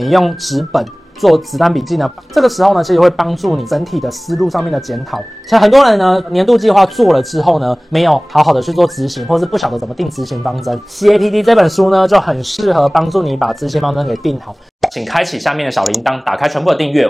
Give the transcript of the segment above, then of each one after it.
你用纸本。做子弹笔记呢，这个时候呢，其实会帮助你整体的思路上面的检讨。像很多人呢，年度计划做了之后呢，没有好好的去做执行，或是不晓得怎么定执行方针。CAPD 这本书呢，就很适合帮助你把执行方针给定好。请开启下面的小铃铛，打开全部的订阅。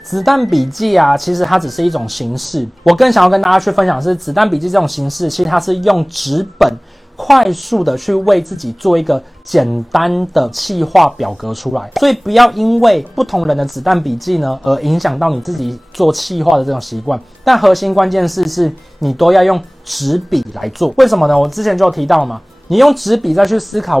子弹笔记啊，其实它只是一种形式。我更想要跟大家去分享的是，子弹笔记这种形式，其实它是用纸本。快速的去为自己做一个简单的气化表格出来，所以不要因为不同人的子弹笔记呢，而影响到你自己做气化的这种习惯。但核心关键是，是你都要用纸笔来做。为什么呢？我之前就有提到嘛，你用纸笔再去思考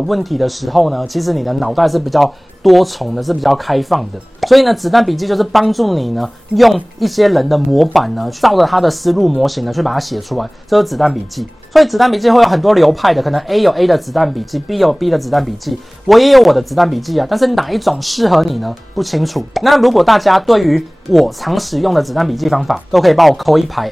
问题的时候呢，其实你的脑袋是比较多重的，是比较开放的。所以呢，子弹笔记就是帮助你呢，用一些人的模板呢，照着他的思路模型呢，去把它写出来，这是子弹笔记。所以子弹笔记会有很多流派的，可能 A 有 A 的子弹笔记，B 有 B 的子弹笔记，我也有我的子弹笔记啊。但是哪一种适合你呢？不清楚。那如果大家对于我常使用的子弹笔记方法，都可以帮我扣一排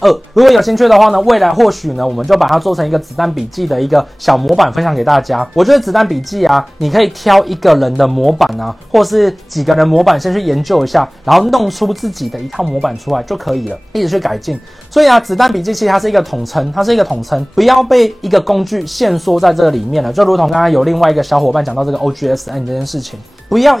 二。如果有兴趣的话呢，未来或许呢，我们就把它做成一个子弹笔记的一个小模板，分享给大家。我觉得子弹笔记啊，你可以挑一个人的模板啊，或是几个人模板，先去研究一下，然后弄出自己的一套模板出来就可以了，一直去改进。所以啊，子弹笔记其实它是一个统称，它是一个统称，不要。被一个工具限缩在这个里面了，就如同刚刚有另外一个小伙伴讲到这个 OGSN 这件事情，不要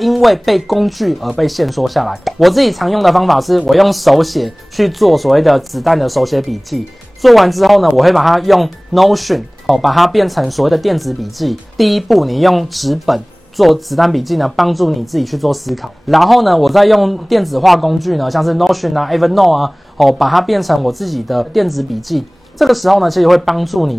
因为被工具而被限缩下来。我自己常用的方法是我用手写去做所谓的子弹的手写笔记，做完之后呢，我会把它用 Notion 哦，把它变成所谓的电子笔记。第一步，你用纸本做子弹笔记呢，帮助你自己去做思考。然后呢，我再用电子化工具呢，像是 Notion 啊、Evernote 啊，哦，把它变成我自己的电子笔记。这个时候呢，其实会帮助你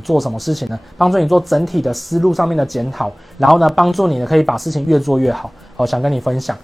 做什么事情呢？帮助你做整体的思路上面的检讨，然后呢，帮助你呢可以把事情越做越好。好想跟你分享，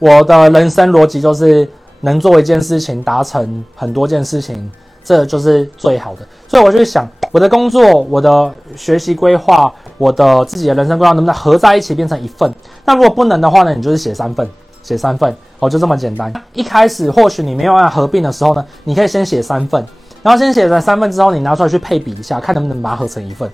我的人生逻辑就是能做一件事情达成很多件事情，这就是最好的。所以我就想，我的工作、我的学习规划、我的自己的人生规划，能不能合在一起变成一份？那如果不能的话呢，你就是写三份。写三份哦，就这么简单。一开始或许你没有办法合并的时候呢，你可以先写三份，然后先写了三份之后，你拿出来去配比一下，看能不能把它合成一份。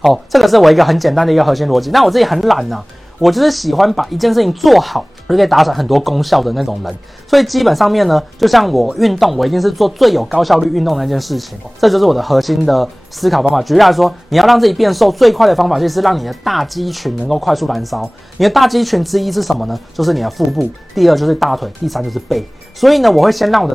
哦，这个是我一个很简单的一个核心逻辑。那我自己很懒呢、我就是喜欢把一件事情做好，就可以达成很多功效的那种人。所以基本上面呢，就像我运动，我一定是做最有高效率运动的那件事情。这就是我的核心的思考方法。举例来说，你要让自己变瘦，最快的方法就是让你的大肌群能够快速燃烧。你的大肌群之一是什么呢？就是你的腹部。第二就是大腿，第三就是背。所以呢，我会先让我的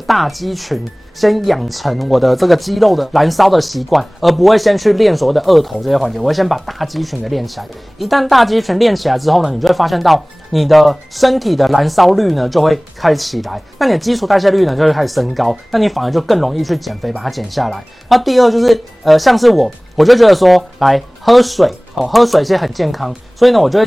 大肌群。先养成我的这个肌肉的燃烧的习惯，而不会先去练所谓的二头这些环节。我会先把大肌群给练起来。一旦大肌群练起来之后呢，你就会发现到你的身体的燃烧率呢就会开始起来，那你的基础代谢率呢就会开始升高，那你反而就更容易去减肥，把它减下来。那第二就是呃，像是我，我就觉得说，来喝水哦，喝水其实很健康，所以呢，我就会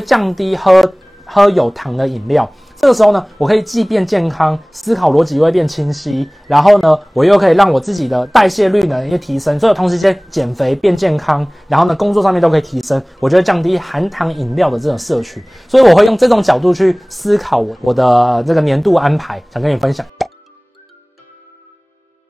降低喝喝有糖的饮料。这个时候呢，我可以既变健康，思考逻辑又会变清晰，然后呢，我又可以让我自己的代谢率呢也提升，所以同时间减肥变健康，然后呢，工作上面都可以提升，我觉得降低含糖饮料的这种摄取，所以我会用这种角度去思考我我的这个年度安排，想跟你分享。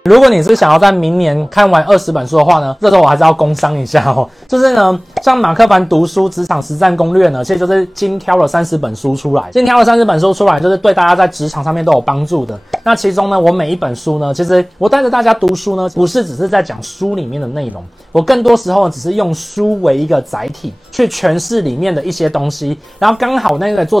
如果你是想要在明年看完二十本书的话呢，这时候我还是要工商一下哦。就是呢，像马克凡读书职场实战攻略呢，其实就是精挑了三十本书出来，精挑了三十本书出来，就是对大家在职场上面都有帮助的。那其中呢，我每一本书呢，其实我带着大家读书呢，不是只是在讲书里面的内容，我更多时候，只是用书为一个载体去诠释里面的一些东西。然后刚好那个作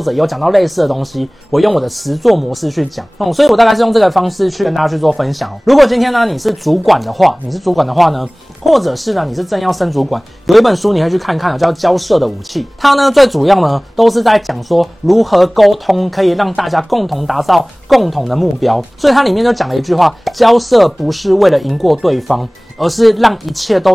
者有讲到类似的东西，我用我的实作模式去讲。嗯，所以我大概是用这个方式去跟大家去做分享哦。如果今天呢，你是主管的话，你是主管的话呢，或者是呢，你是正要升主管，有一本书你可以去看看，叫《交涉的武器》。它呢，最主要呢，都是在讲说如何沟通可以让大家共同达到共同的目标。所以它里面就讲了一句话：交涉不是为了赢过对方。而是让一切都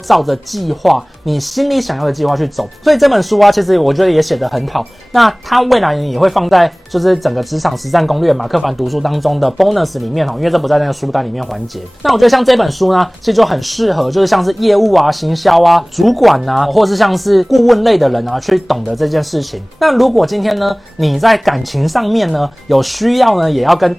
照着计划，你心里想要的计划去走。所以这本书啊，其实我觉得也写得很好。那它未来也会放在就是整个职场实战攻略马克凡读书当中的 bonus 里面哦，因为这不在那个书单里面环节。那我觉得像这本书呢，其实就很适合，就是像是业务啊、行销啊、主管啊，或是像是顾问类的人啊，去懂得这件事情。那如果今天呢，你在感情上面呢有需要呢，也要跟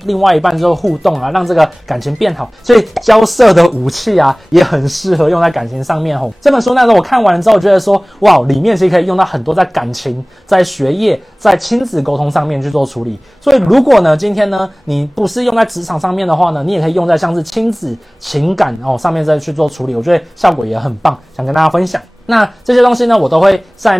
另外一半做互动啊，让这个感情变好。所以交涉的武器啊，也很适合用在感情上面吼。这本书那时候我看完了之后，觉得说哇，里面其实可以用到很多在感情、在学业、在亲子沟通上面去做处理。所以如果呢，今天呢，你不是用在职场上面的话呢，你也可以用在像是亲子、情感哦上面再去做处理，我觉得效果也很棒，想跟大家分享。那这些东西呢，我都会在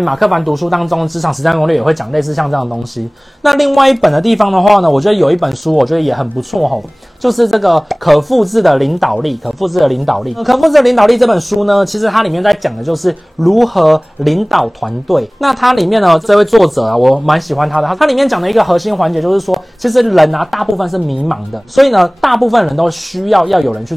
马克凡读书当中，职场实战攻略也会讲类似像这样的东西。那另外一本的地方的话呢，我觉得有一本书，我觉得也很不错吼，就是这个可复制的领导力，可复制的领导力。可复制的领导力这本书呢，其实它里面在讲的就是如何领导团队。那它里面呢，这位作者啊，我蛮喜欢他的，它里面讲的一个核心环节就是说，其实人啊，大部分是迷茫的，所以呢，大部分人都需要要有人去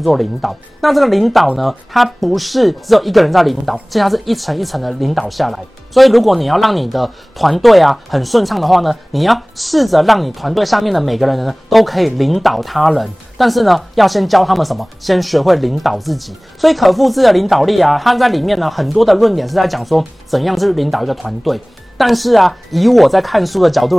做领导。那这个领导呢，他不是只有一个人在领导，其实他是一层一层的领导下来，所以如果你要让你的团队啊很顺畅的话呢，你要试着让你团队下面的每个人呢都可以领导他人，但是呢要先教他们什么？先学会领导自己。所以可复制的领导力啊，它在里面呢很多的论点是在讲说怎样去领导一个团队。但是啊，以我在看书的角度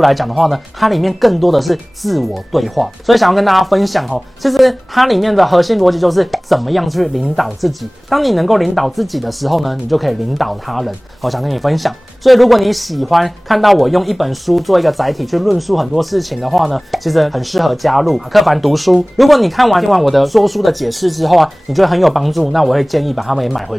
来讲的话呢，它里面更多的是自我对话，所以想要跟大家分享哦，其实它里面的核心逻辑就是怎么样去领导自己。当你能够领导自己的时候呢，你就可以领导他人。我想跟你分享。所以如果你喜欢看到我用一本书做一个载体去论述很多事情的话呢，其实很适合加入马克凡读书。如果你看完听完我的说书的解释之后啊，你觉得很有帮助，那我会建议把它们也买回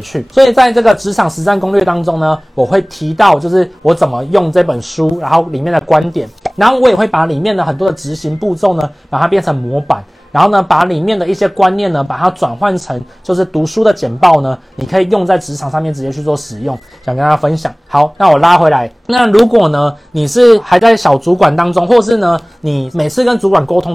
去。所以在这个职场实战攻略当中呢，我会提到就是我怎么用这本书，然后里面的观点，然后我也会把里面的很多的执行步骤呢，把它变成模板。然后呢，把里面的一些观念呢，把它转换成就是读书的简报呢，你可以用在职场上面直接去做使用，想跟大家分享。好，那我拉回来。那如果呢，你是还在小主管当中，或是呢，你每次跟主管沟通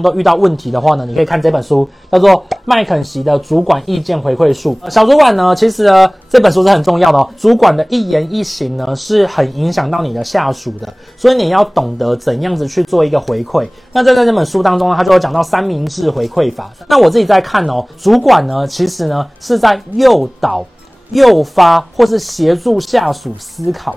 都遇到问题的话呢，你可以看这本书，叫做麦肯锡的主管意见回馈术。小主管呢，其实呢，这本书是很重要的哦。主管的一言一行呢，是很影响到你的下属的，所以你要懂得怎样子去做一个回馈。那在在这本书当中呢，他就会讲到三明治回馈法。那我自己在看哦，主管呢，其实呢是在诱导、诱发或是协助下属思考，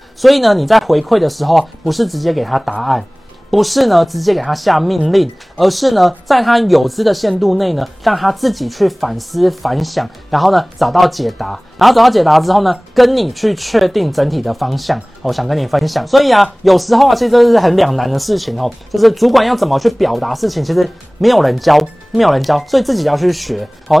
所以呢，你在回馈的时候，不是直接给他答案。不是呢，直接给他下命令，而是呢，在他有知的限度内呢，让他自己去反思反想，然后呢，找到解答，然后找到解答之后呢，跟你去确定整体的方向。我想跟你分享，所以啊，有时候啊，其实这是很两难的事情哦，就是主管要怎么去表达事情，其实没有人教，没有人教，所以自己要去学。好，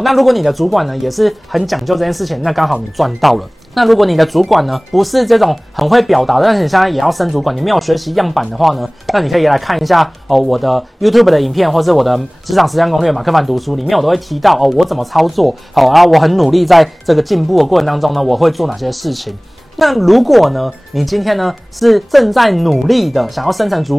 那如果你的主管呢，也是很讲究这件事情，那刚好你赚到了。那如果你的主管呢，不是这种很会表达，但是你现在也要升主管，你没有学习样板的话呢，那你可以来看一下哦，我的 YouTube 的影片，或是我的职场实战攻略马克曼读书里面，我都会提到哦，我怎么操作，好，然后我很努力在这个进步的过程当中呢，我会做哪些事情。那如果呢，你今天呢是正在努力的想要升成主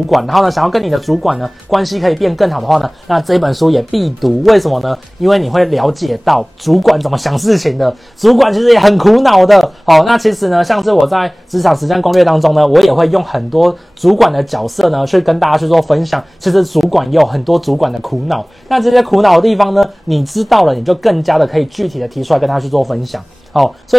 管，然后呢想要跟你的主管呢关系可以变更好的话呢，那这本书也必读。为什么呢？因为你会了解到主管怎么想事情的，主管其实也很苦恼的。好，那其实呢，像是我在职场实战攻略当中呢，我也会用很多主管的角色呢去跟大家去做分享。其实主管也有很多主管的苦恼，那这些苦恼的地方呢，你知道了，你就更加的可以具体的提出来跟他去做分享。哦，所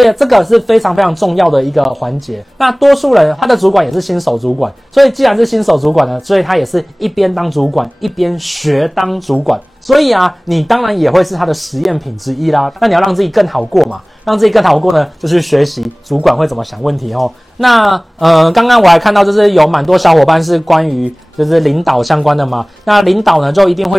以这个是非常非常重要的一个环节。那多数人他的主管也是新手主管，所以既然是新手主管呢，所以他也是一边当主管一边学当主管。所以啊，你当然也会是他的实验品之一啦。那你要让自己更好过嘛，让自己更好过呢，就去学习主管会怎么想问题哦。那呃，刚刚我还看到就是有蛮多小伙伴是关于就是领导相关的嘛。那领导呢，就一定会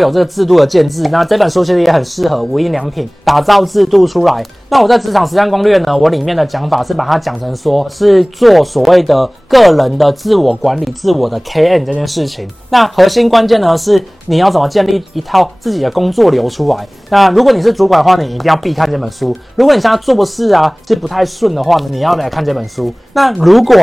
有这个制度的建制。那这本书其实也很适合无印良品打造制度出来。那我在职场实战攻略呢，我里面的讲法是把它讲成说是做所谓的个人的自我管理、自我的 KN 这件事情。那核心关键呢是你要怎么建立一套自己的工作流出来。那如果你是主管的话，你一定要必看这本书。如果你现在做事啊是不太顺的话呢，你要来看这本书。那如果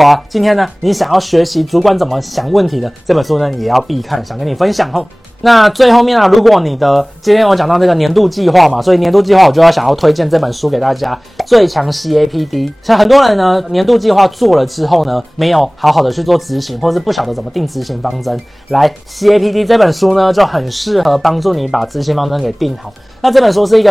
啊今天呢你想要学习主管怎么想问题的这本书呢，也要必看，想跟你分享哦。那最后面啊，如果你的今天我讲到这个年度计划嘛，所以年度计划我就要想要推荐这本书给大家，《最强 CAPD》。像很多人呢，年度计划做了之后呢，没有好好的去做执行，或是不晓得怎么定执行方针。来，《CAPD》这本书呢，就很适合帮助你把执行方针给定好。那这本书是一个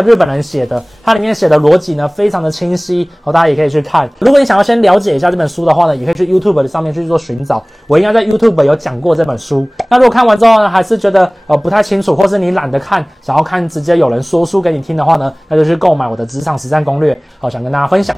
日本人写的，它里面写的逻辑呢非常的清晰，哦，大家也可以去看。如果你想要先了解一下这本书的话呢，也可以去 YouTube 的上面去做寻找，我应该在 YouTube 有讲过这本书。那如果看完之后呢，还是觉得呃不太清楚，或是你懒得看，想要看直接有人说书给你听的话呢，那就去购买我的职场实战攻略，好，想跟大家分享。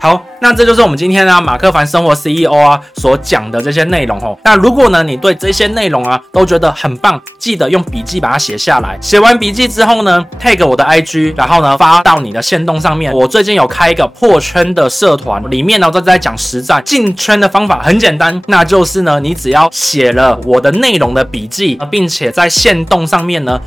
好，那这就是我们今天呢马克凡生活 CEO 啊所讲的这些内容哦。那如果呢你对这些内容啊都觉得很棒，记得用笔记把它写下来。写完笔记之后呢，tag 我的 IG，然后呢发到你的线动上面。我最近有开一个破圈的社团，里面呢都在讲实战进圈的方法，很简单，那就是呢你只要写了我的内容的笔记，并且在线动上面呢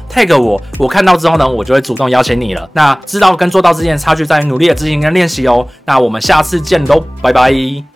tag 我，我看到之后呢我就会主动邀请你了。那知道跟做到之间的差距在于努力的执行跟练习哦。那我们。下次见喽，拜拜。